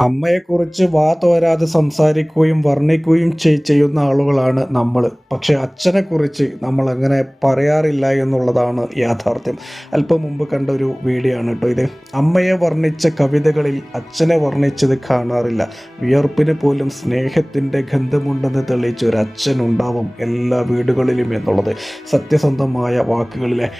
അമ്മയെക്കുറിച്ച് വാ തോരാതെ സംസാരിക്കുകയും വർണിക്കുകയും ചെയ്യുന്ന ആളുകളാണ് നമ്മൾ പക്ഷേ അച്ഛനെക്കുറിച്ച് നമ്മൾ അങ്ങനെ പറയാറില്ല എന്നുള്ളതാണ് യാഥാർത്ഥ്യം. അല്പം മുമ്പ് കണ്ട ഒരു വീഡിയോ ആണ് കേട്ടോ ഇത്. അമ്മയെ വർണിച്ച കവിതകളിൽ അച്ഛനെ വർണിച്ചത് കാണാറില്ല. വിയർപ്പിന് പോലും സ്നേഹത്തിന്റെ ഗന്ധമുണ്ടെന്ന് തെളിയിച്ച ഒരു അച്ഛനുണ്ടാവും എല്ലാ വീടുകളിലും എന്നുള്ളത് സത്യസന്ധമായ വാക്കുകളിലെ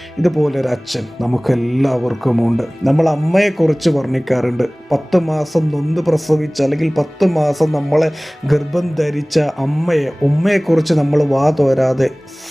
ഇതുപോലൊരു അച്ഛൻ നമുക്കെല്ലാവർക്കുമുണ്ട്. നമ്മൾ അമ്മയെക്കുറിച്ച് വർണിക്കാറുണ്ട്. പത്ത് മാസം നൊന്ത് പ്രസവിച്ച അല്ലെങ്കിൽ പത്ത് മാസം നമ്മളെ ഗർഭം ധരിച്ച അമ്മയെ ഉമ്മയെക്കുറിച്ച് നമ്മൾ വാ തോരാതെ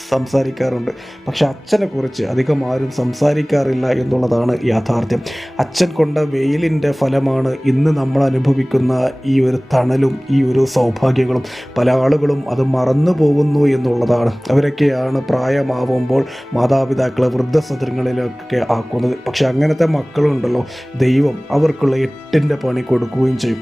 സംസാരിക്കാറുണ്ട്. പക്ഷെ അച്ഛനെക്കുറിച്ച് അധികം ആരും സംസാരിക്കാറില്ല എന്നുള്ളതാണ് യാഥാർത്ഥ്യം. അച്ഛൻ കൊണ്ട വെയിലിന്റെ ഫലമാണ് ഇന്ന് നമ്മൾ അനുഭവിക്കുന്ന ഈ ഒരു തണലും ഈ ഒരു സൗഭാഗ്യങ്ങളും. പല ആളുകളും അത് മറന്നു പോകുന്നു എന്നുള്ളതാണ്. അവരൊക്കെയാണ് പ്രായമാവുമ്പോൾ മാതാപിതാക്കളെ വൃദ്ധസദൃങ്ങളിലൊക്കെ ആക്കുന്നത്. പക്ഷെ അങ്ങനത്തെ മക്കളുണ്ടല്ലോ. ദൈവം അവർക്കുള്ള എട്ടിന്റെ പണി കൊടുക്കുകയും ചെയ്യും.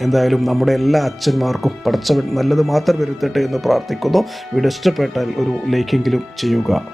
എന്തായാലും നമ്മുടെ എല്ലാ അച്ഛന്മാർക്കും പഠിച്ചവൻ നല്ലത് മാത്രം വരുത്തട്ടെ എന്ന് പ്രാർത്ഥിക്കുന്നു. വീഡിയോ ഇഷ്ടപ്പെട്ടാൽ ഒരു ലൈക്കെങ്കിലും 你也一样。